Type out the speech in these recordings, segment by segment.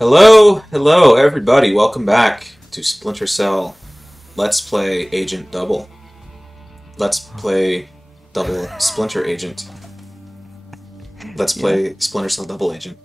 Hello, hello, everybody. Welcome back to Splinter Cell. Let's play Agent Double. Let's play Double Splinter Agent. Let's play Splinter Cell Double Agent.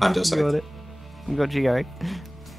I'm Dos You got it. You got you going.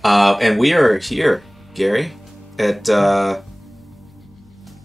Uh, and we are here, Gary, at uh,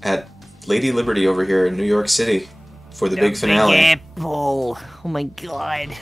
at Lady Liberty over here in New York City for the big finale. apple. Oh my god.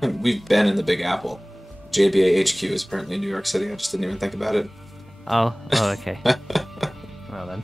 We've been in the Big Apple. JBA HQ is apparently in New York City. I just didn't even think about it. Oh, oh, okay. well then.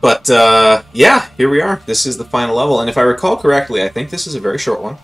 But uh, yeah, here we are. This is the final level, and if I recall correctly, I think this is a very short one.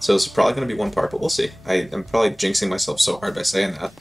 So it's probably going to be one part, but we'll see. I, I'm probably jinxing myself so hard by saying that,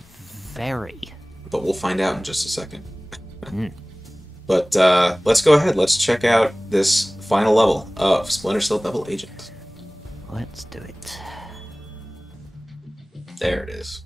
Very. but we'll find out in just a second. Mm. But uh, let's go ahead. Let's check out this final level of Splinter Cell Double Agent. Let's do it. There it is.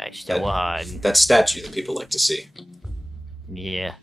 I still on. That statue that people like to see. Yeah.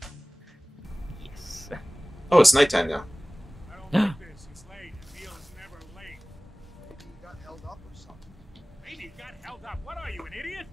Yes. Oh, it's nighttime now. I like this. It's late. The meal is never late. Maybe he got held up or something. Maybe he got held up. What are you, an idiot?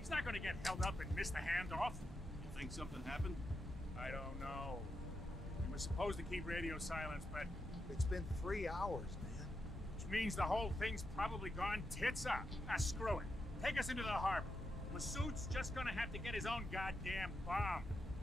He's not going to get held up and miss the handoff. You think something happened? I don't know. We were supposed to keep radio silence, but It's been three hours, man. Which means the whole thing's probably gone tits up. Ah, screw it. Take us into the harbor. Massoud's just gonna have to get his own goddamn bomb.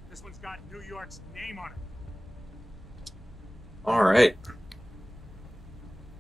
This one's got New York's name on it. All right.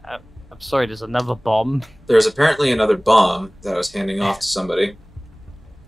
I'm sorry, there's another bomb. There's apparently another bomb that I was handing off to somebody.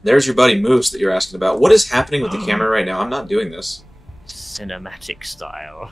There's your buddy Moose that you're asking about. What is happening with the camera right now? I'm not doing this. Cinematic style.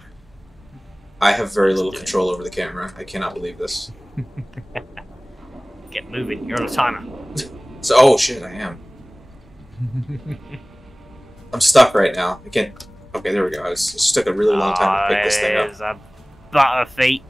I have very little control over the camera. I cannot believe this. Get moving, you're on a timer. So, oh shit, I am. I'm stuck right now. I can't. Okay, there we go. I was, just took a really long time to pick this thing up. Ah, there's a butterfeet.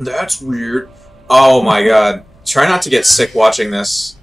That's weird. Oh my god. Try not to get sick watching this.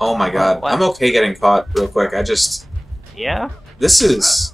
Oh my god. What? I'm okay getting caught real quick. I just. Yeah? This is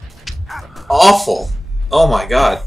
awful. Oh my god.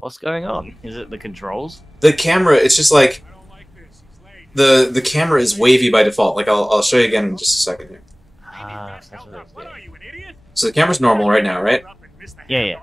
What's going on? Is it the controls? The camera, it's just like. Like this. He's late. The, the camera is wavy by default. Like, I'll, I'll show you again in just a second here. Maybe Ah, that's what up. What are you, an idiot? So the camera's normal right now, right? Up and miss the Yeah, yeah.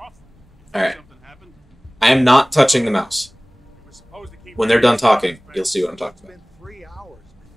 Alright. think something happened? I am not touching the mouse. We were supposed to keep When they're done talking, you'll see what I'm talking about. been three hours, man.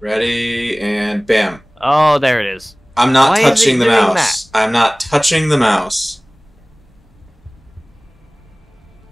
Ready, and bam. Oh, there it is. I'm not Why touching the mouse. I'm not touching the mouse.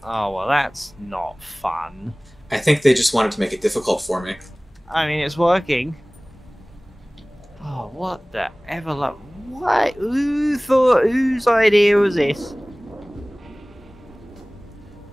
Oh, well, that's not fun. I think they just wanted to make it difficult for me. I mean, it's working. Oh, what the ever like? What? Who thought? Whose idea was this?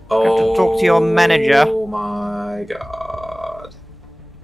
Oh, to talk to your manager. Oh my god.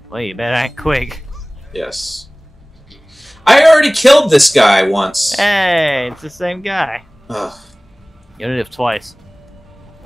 Well, you better act quick. Yes. I already killed this guy once. Hey, it's the same guy. Ugh. You only live twice.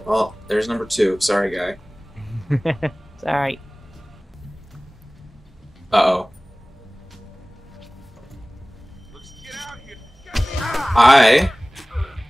Well, there's number two. Sorry, guy. it's alright. Uh oh. Let's get out here. I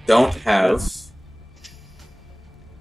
don't have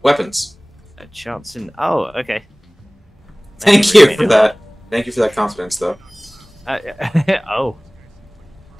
weapons. A chance in. Oh, okay. Thank you for that. Thank you for that confidence, though. Uh, oh.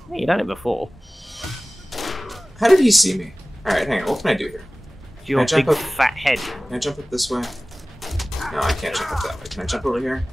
Hey, you done it before. How did he see me? Alright, hang on. What can I do here? It's your I jump big up? fat head. Can I jump up this way? No, I can't jump up that way. Can I jump over here?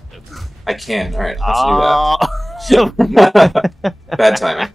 I can. Alright, I'll have to do that. Ah. Bad timing.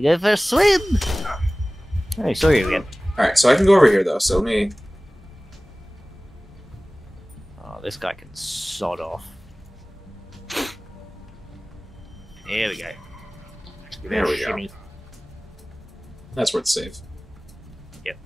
Go for a swim. Oh, I saw you again. Alright, so I can go over here, though, so let me... Oh, this guy can sod off. Here we go. Give it There a we go. That's worth save. Yep.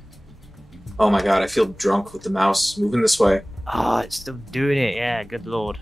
Oh my god, I feel drunk with the mouse moving this way. Oh, it's still doing it. Yeah, good lord.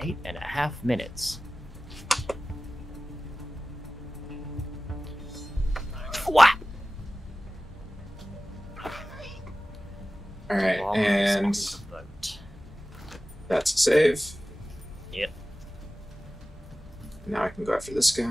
Eight and a half minutes. Whap! Alright, Bombs and on the boat. that's a save. Now I can go after this guy.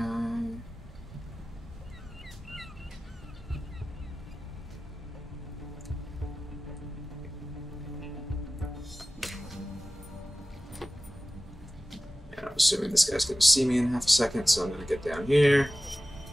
Yeah, I'm assuming this guy's going to see me in half a second, so I'm going to get down here.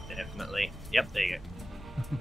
Definitely. Yep, there you go.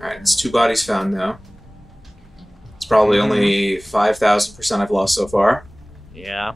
Alright, it's two bodies found now. It's probably mm -hmm. only 5,000% I've lost so far. Yeah.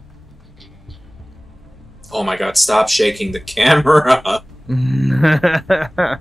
Oh my god, stop shaking the camera! the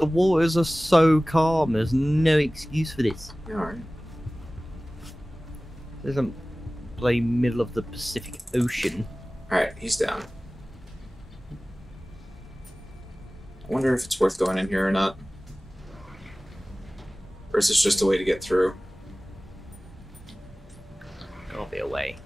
waters are so calm. There's no excuse for this. Alright. There's a bloody middle of the Pacific Ocean. Alright, he's down. I wonder if it's worth going in here or not. Or is this just a way to get through? There'll be away.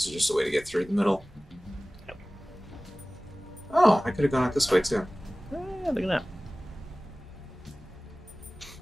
This is just a way to get through the middle. Yep. Oh, I could have gone out this way too. Ah, look at that.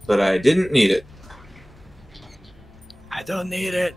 But I didn't need it. I don't need it.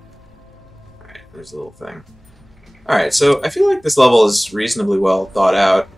Alright, there's a little thing. Alright, so I feel like this level is reasonably well thought out.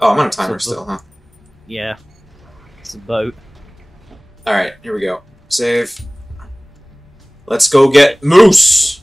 Oh, I'm on a timer still, huh? Yeah. It's a boat. Alright, here we go. Save. Let's go get Moose!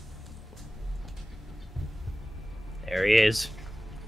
There he is.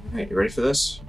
Alright, you ready for this?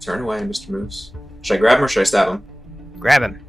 Turn away, Mr. Moose. Should I grab him or should I stab him? Grab him.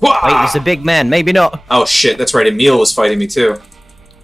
Wah! Wait, he's a big man. Maybe not. Oh shit, that's right, Emile was fighting me too.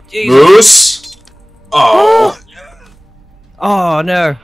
Jesus. Moose! Oh! Oh no.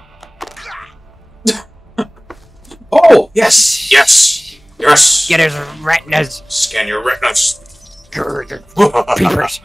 Oh! Yes! Yes! Yes! Get his retinas. Scan your retinas! Peepers.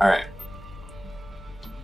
Alright. Alright.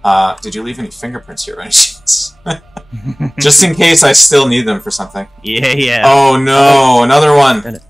Uh, did you leave any fingerprints here by any chance? Just in case I still need them for something. Yeah, yeah. Oh no, another one! Done.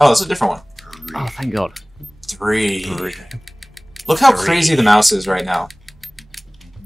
Oh, it's a different one. Oh, thank God. Three. Three. Look how crazy the mouse is right now.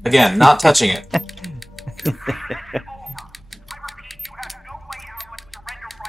Again, not touching it.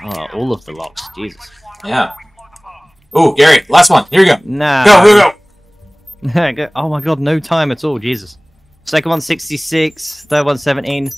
Oh, all of the locks. Jesus. Yeah. Ooh, Gary, last one. Here we go. Nah. Go, go, go. Oh my god, no time at all, Jesus. Second one 66, third one 17.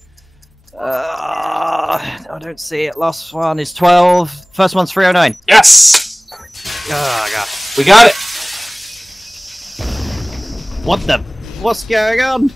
Uh, I don't see it. Last one is 12. First one's 309. Yes! Oh god. We got it! What the? What's going on?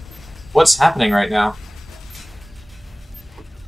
What's happening right now?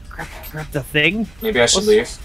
Grab, grab the thing? Maybe I should What's- leave.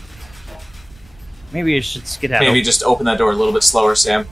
Maybe you should skedaddle. Maybe just open that door a little bit slower, Sam.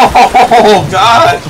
Oh, God!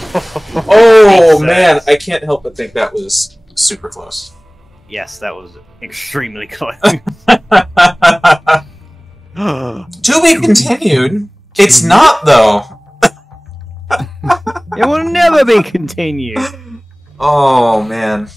Oh, man. I can't help but think that was super close. Yes, that was extremely close. to be continued. It's not, though. it will never be continued. Oh, man.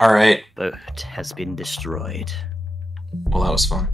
Alright. Boat has been destroyed. Well, that was fun.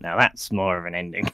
Now that's more of an ending.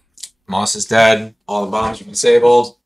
Moss is dead. All the bombs are disabled.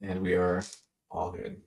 And we are all good.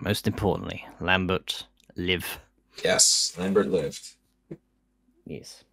Most importantly, Lambert live. Yes, Lambert lived. Yes.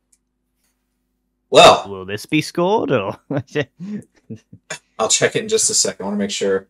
Well, Will this be scored or? I'll check it in just a second. I want to make sure.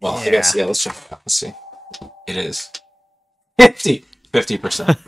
Well, I guess, yeah, let's check it out. Let's see. It is 50 50%.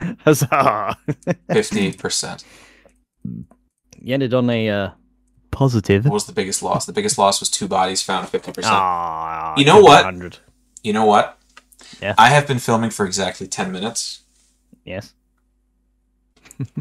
Huzzah! 50%. You ended on a uh, positive. What was the biggest loss? The biggest loss was two bodies found 50%. Ah, You know what? 100. You know what? Yeah. I have been filming for exactly 10 minutes. Yes.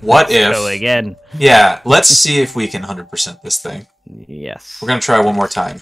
What Go if. again. Yeah, let's see if we can 100% this thing. Yes. We're going to try one more time.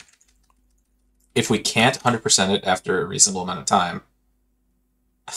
If we can't 100% it after a reasonable amount of time,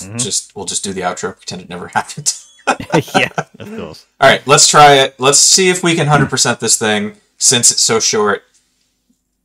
Mhm. just we'll just do the outro, pretend it never happened. yeah, of course. All right, let's try it. Let's see if we can 100% this thing since it's so short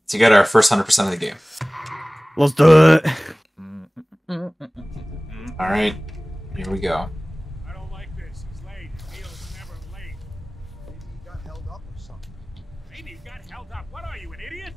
to get our first 100% of the game. Let's do it. All right, here we go. I don't like this. He's late. Neil's never late. Maybe he got held up or something. Maybe he got held up. What are you, an idiot?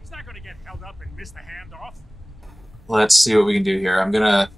He's not gonna get held up and miss the handoff. Let's see what we can do here. I'm gonna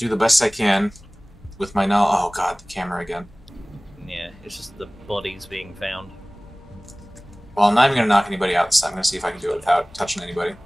do the best I can with my now. Oh god, the camera again. Yeah, it's just the bodies being found. Well, I'm not even gonna knock anybody out this time. I'm gonna see if I can do it without touching anybody.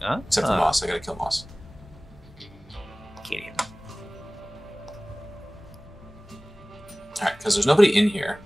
Huh? Except for Ah, Moss. I gotta kill Moss. kill him. Alright, because there's nobody in here.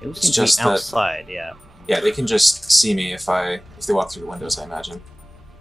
It was just just that- outside, yeah. Yeah, they can just see me if I if they walk through the windows, I imagine.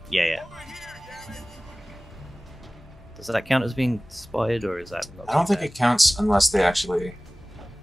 Yeah, yeah. Does that count as being spied, or is that not I don't too think it counts unless they actually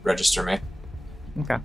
register me. Okay.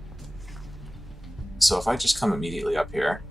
So if I just come immediately up here.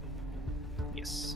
Yes.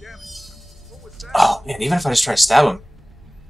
Damn it. What was that? Oh man, even if I just try to stab him.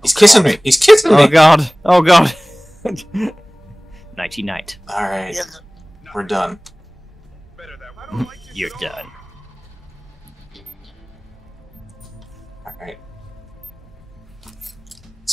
He's oh, kissing me! He's kissing Oh me! Oh god! Oh god! Nighty night. Alright, we're done. Better that way. I don't like this You're at all. done.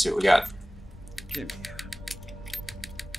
Alright. Let's see what we got.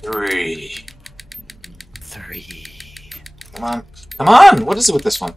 Three. Three. Come on. Come on! What is it with this one?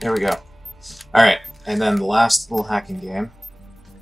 There we go. Alright, and then the last little hacking game.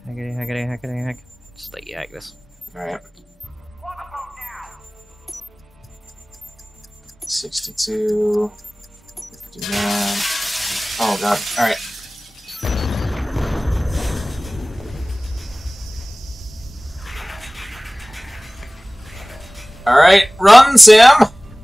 Hackety, hackety, hackety, hack. Just let you hack this. Alright. 62. 59. Oh god. Alright. Alright, run, Sam!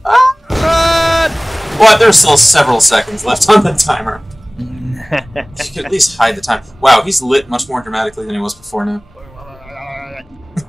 Ah! What? There's still several seconds left on the timer. You could at least hide the time. Wow, he's lit much more dramatically than he was before now.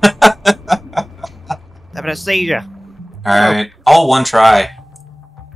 Having a seizure. Alright, all one try.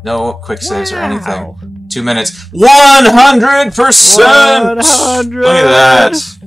No quick saves or anything. Two minutes. 100%! 100! Look at that.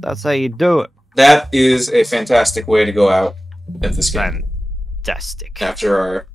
That's how you do it. That is a fantastic way to go out at this game Fantastic. after our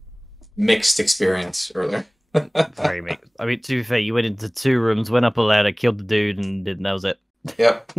mixed experience earlier. Very mixed. I mean, to be fair, you went into two rooms, went up a ladder, killed the dude, and did, that was it. Yep.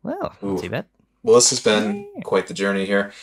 Well, Ooh. too bad. Well, this has been quite the journey here.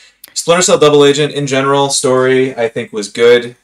Splinter Cell Double Agent in general, story I think was good.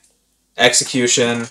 Execution,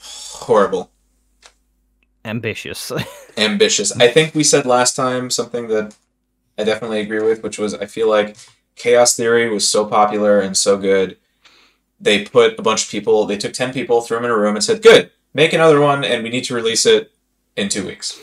horrible. Ambitious. ambitious. I think we said last time something that I definitely agree with, which was I feel like Chaos Theory was so popular and so good. They put a bunch of people, they took 10 people, threw them in a room, and said, Good, make another one, and we need to release it in two weeks.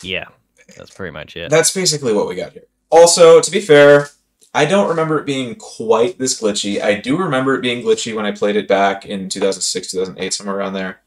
yeah, that's pretty much it. That's basically what we got here. Also, to be fair, I don't remember it being quite this glitchy. I do remember it being glitchy when I played it back in 2006, 2008, somewhere around there.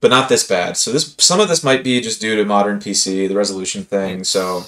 But not this bad. So this some of this might be just due to modern PC, the resolution thing. So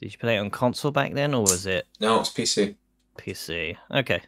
Did you play it on console back then, or was it no, it's PC. PC? Okay.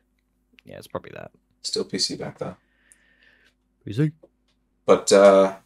Yeah, it's probably that. Still PC back then. PC. But uh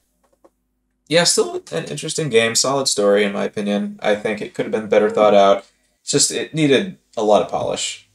yeah, still an interesting game, solid story in my opinion. I think it could have been better thought out. Just it needed a lot of polish.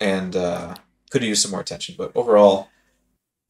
And uh could have used some more attention, but overall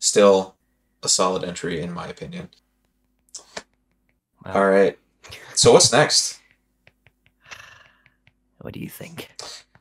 still a solid entry in my opinion. Wow. All right. So what's next? What do you think?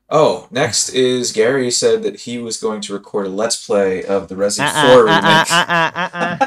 Oh, next is Gary said that he was going to record a let's play of the Resident Uh-uh, 4 uh-uh, remake. uh-uh,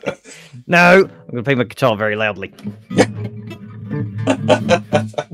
uh-uh. No, I'm gonna play my guitar very loudly.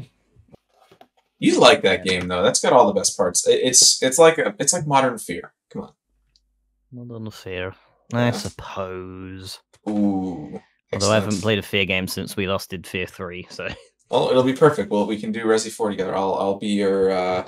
You like that game though. That's got all the best parts. It's it's like a, it's like Modern Fear. Come on. The fear, I Yeah. suppose. Ooh. Although I haven't played a fear game since we last did Fear Three, so Well, it'll be perfect. Well, we can do Resi 4 together. I'll I'll be your uh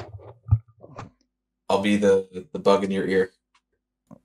I'll be the the bug in your ear.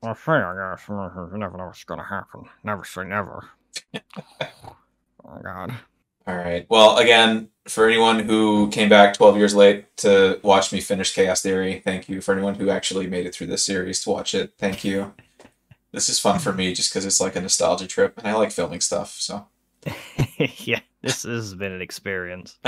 I say I guess you never know what's gonna happen. Never say never. oh God. All right. Well, again, for anyone who came back 12 years late to watch me finish Chaos Theory, thank you. For anyone who actually made it through this series to watch it, thank you. This is fun for me just because it's like a nostalgia trip and I like filming stuff. So, yeah, this has been an experience.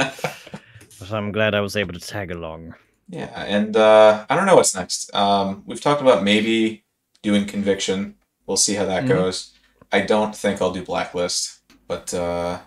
But I'm glad I was able to tag along. yeah. And uh, I don't know what's next. Um, we've talked about maybe doing Conviction. We'll see how that Mhm. goes. I don't think I'll do Blacklist, but uh,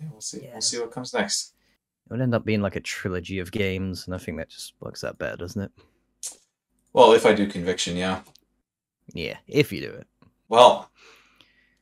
yeah, we'll see. Yeah. We'll see what comes next. It would end up being like a trilogy of games, and I think that just works out better, doesn't it? Well, if I do Conviction, yeah. Yeah, if you do it. Well,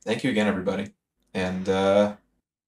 thank you again, everybody. And uh,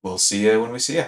we'll see you when we see you.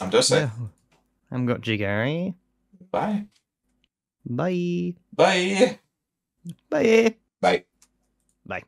I'm Dose. Yeah. I'm got Gary. Bye. Bye. Bye. Bye. Bye. Bye.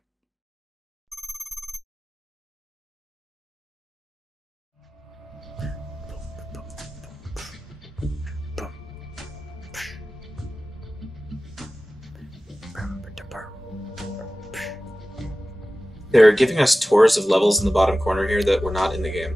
They're giving us tours of levels in the bottom corner here that were not in the game.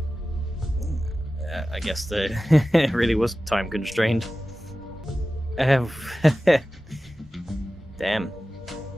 Uh, I guess the it really was time constrained. Uh, damn.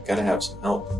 Gotta have some help.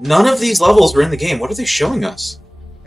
None of these levels were in the game. What are they showing us?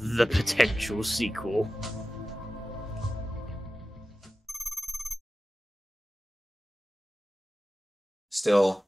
the potential sequel. Still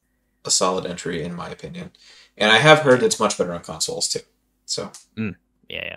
a solid entry in my opinion. And I have heard it's much better on consoles too. So Yeah, yeah.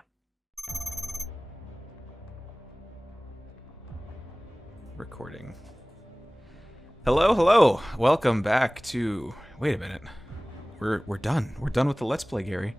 recording. Hello, hello. Welcome back to. Wait a minute. We're we're done. We're done with the let's play, Gary.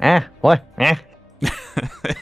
Eh, what? Eh.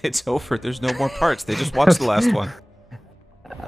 it's over. There's no more parts. They just watched the last one.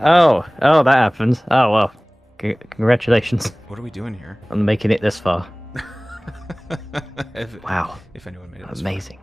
Oh, oh, that happened. Oh well. C- congratulations What are we doing here? on making it this far. if, Wow, if anyone made it this far. amazing.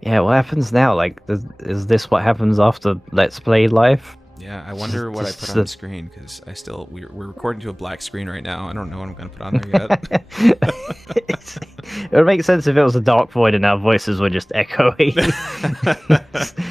Yeah, what happens now? Like, is, is this what happens after Let's Play Live? Yeah, I wonder what I put on the- screen because I still we're, we're recording to a black screen right now. I don't know what I'm gonna put on there yet. it would make sense if it was a dark void and our voices were just echoey.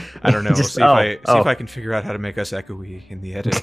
I don't know. Just- see if oh, I see oh. if I can figure out how to make us echoey in the edit.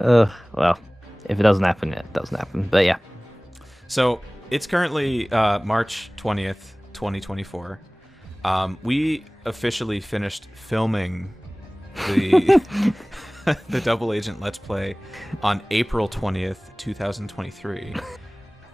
Uh, well, if it doesn't happen, it doesn't happen. But yeah. So it's currently uh, March 20th, 2024. Um, we officially finished filming the the Double Agent Let's Play on April 20th, 2023,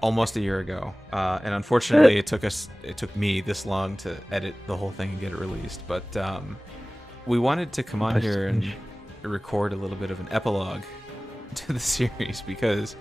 almost a year ago. Uh, and unfortunately, it took us it took me this long to edit the whole thing and get it released. But um, we wanted to come on here and record a little bit of an epilogue to the series because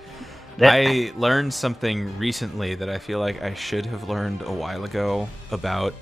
Yeah. I learned something recently that I feel like I should have learned a while ago about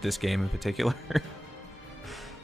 this game in particular.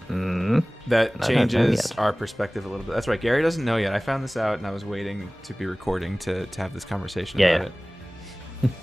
Mm. that I don't know changes our perspective a little bit. That's right. Gary doesn't know yet. I found this out and I was waiting to be recording to, to have this conversation Yeah, about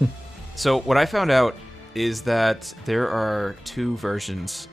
it. so what I found out is that there are two versions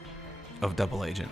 of Double Agent.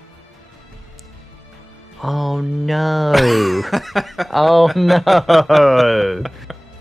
Oh no! oh no!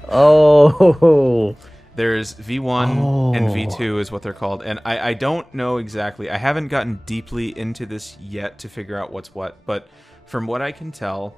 Oh. There's V1 and Oh. V2 is what they're called. And I, I don't know exactly. I haven't gotten deeply into this yet to figure out what's what. But from what I can tell,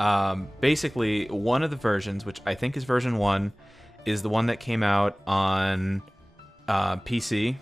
um, basically, one of the versions, which I think is version 1, is the one that came out on uh, PC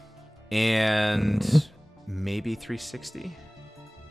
and maybe 360.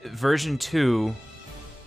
Version 2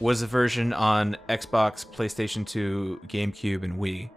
was a version on Xbox, PlayStation 2, GameCube, and Wii.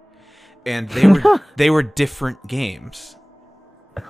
And they were they were different games.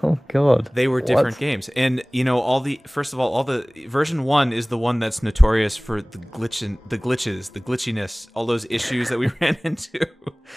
Oh god. They were different What? games. And you know, all the first of all, all the version 1 is the one that's notorious for the glitch the glitches, the glitchiness, all those issues that we ran into.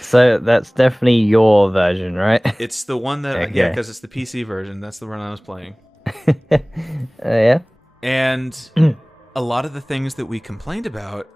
So that's definitely your version, right? It's the one that yeah, Okay. because it's the PC version. That's the one I was playing. uh, yeah. And a lot of the things that we complained about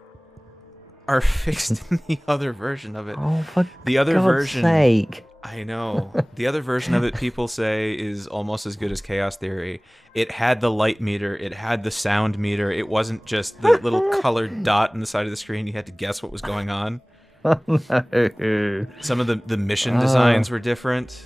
are fixed in the other version of it. Oh, for The other God's version sake. I know. The other version of it people say is almost as good as Chaos Theory. It had the light meter, it had the sound meter. It wasn't just the little colored dot in the side of the screen. You had to guess what was going on. Oh, no. Some of the the mission designs were different.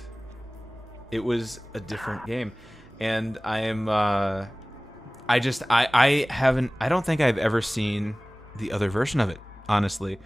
It was a different game. And I am uh I just I I haven't I don't think I've ever seen the other version of it, honestly.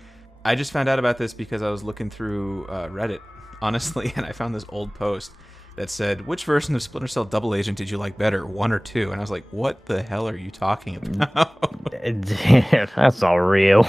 I just found out about this because I was looking through uh, Reddit, honestly, and I found this old post that said, "Which version of Splinter Cell Double Agent did you like better, one or two? And I was like, "What the hell are you talking about?" That's all real.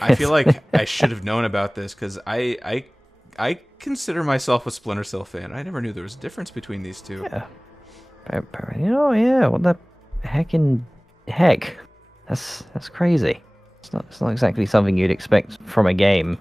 I feel like I should have known about this because I I I consider myself a Splinter Cell fan. I never knew there was a difference between these two. Yeah. You know, yeah. What the heckin' heck? That's that's crazy. It's not. It's not exactly something you'd expect from a game,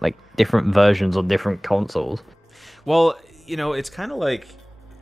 like different versions on different consoles. Well, you know, it's kind of like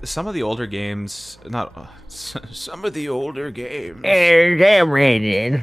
some of the older games, not uh, some of the older games, Hey, I'm ready.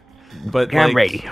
but I'm like, ready.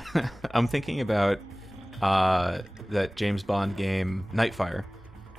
I'm thinking about uh, that James Bond game Nightfire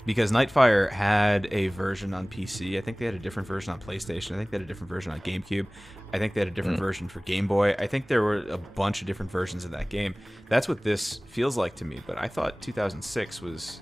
because Nightfire had a version on PC. I think they had a different version on PlayStation. I think they had a different version on GameCube. I think they had a different version for Game Boy. I think there were a bunch of different versions of that game. That's what this feels like to me. But I thought 2006 was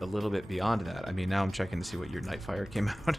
a little bit beyond that. I mean, now I'm checking to see what year Nightfire came out.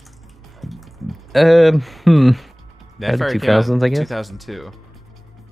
Um, hmm. Nightfire 2000s, I guess? 2002.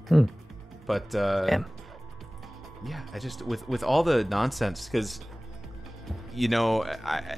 Hmm. But uh, Damn. yeah, I just with with all the nonsense because you know I,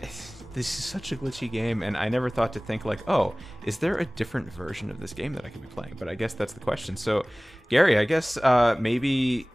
this is such a glitchy game, and I never thought to think like, oh, is there a different version of this game that I could be playing? But I guess that's the question. So, Gary, I guess uh, maybe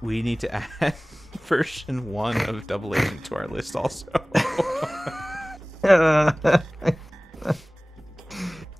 we need to add version one of Double Agent to our list also.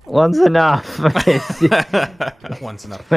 One's enough. Once enough,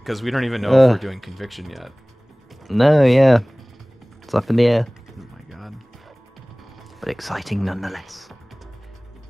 because we don't even know Uh. if we're doing conviction yet. no, yeah. It's up in the air. But exciting nonetheless.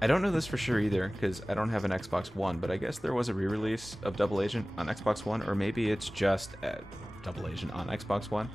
I don't know this for sure either because I don't have an Xbox One, but I guess there was a re-release of Double Agent on Xbox One, or maybe it's just uh, Double Agent on Xbox One.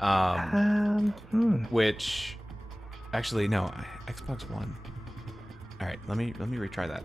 Um, Um, hmm. which actually no, Xbox One. All right, let me let me retry that.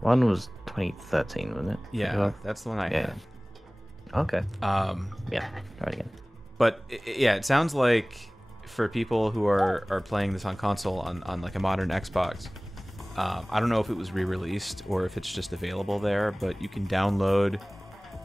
One was 2013, wasn't it? Yeah, that's the one I Yeah. Okay. Um, Yeah. Try it again. but yeah, it sounds like for people who are are playing this on console on on like a modern Xbox. Um, I don't know if it was re-released or if it's just available there, but you can download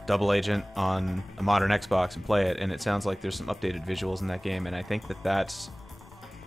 Double Agent on a modern Xbox and play it, and it sounds like there's some updated visuals in that game, and I think that that's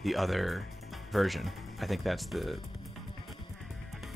the other version. I think that's the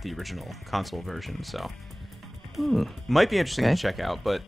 the original console version. So Hmm. might be interesting Okay. to check out, but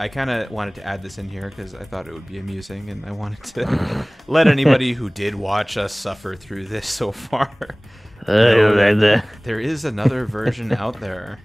I kind of wanted to add this in here because I thought it would be amusing, and I wanted to let anybody who did watch us suffer through this so far. know there is another version out there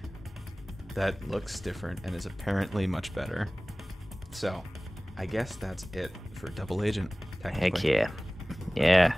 that looks different and is apparently much better. So, I guess that's it for Double Agent. Heck yeah. Yeah.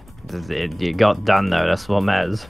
You got done though. That's what matters.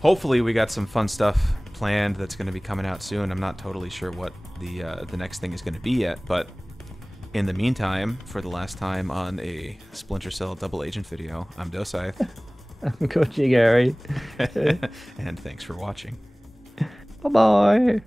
Hopefully, we got some fun stuff planned that's going to be coming out soon. I'm not totally sure what the uh, the next thing is going to be yet, but in the meantime, for the last time on a Splinter Cell Double Agent video, I'm Docithe, Got you, Gary. and thanks for watching. Bye bye.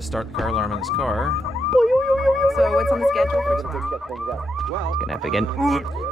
Start the car alarm on this car. So what's on the schedule for tomorrow? Gonna have again.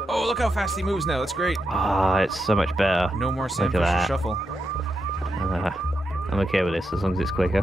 Oh, look how fast he moves now. That's great. Ah, it's so much better. No more Sam Fisher shuffle. Uh, I'm okay with this as long as it's quicker.